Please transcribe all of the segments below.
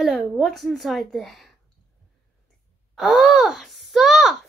Hello, what's inside there? Oh, soft!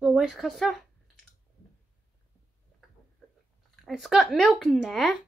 Well, where's custard? It's got milk in there.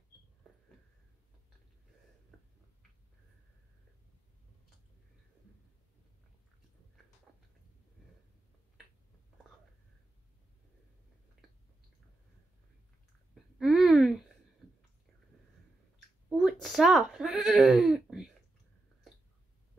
Oh, it's soft. Mmm.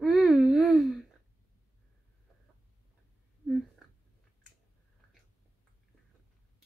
Mmm.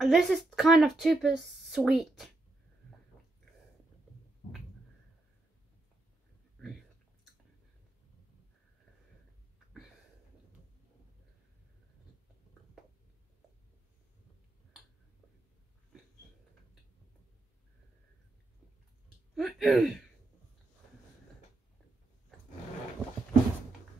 This is kind of super sweet.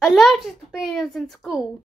Allergic to peanuts in school.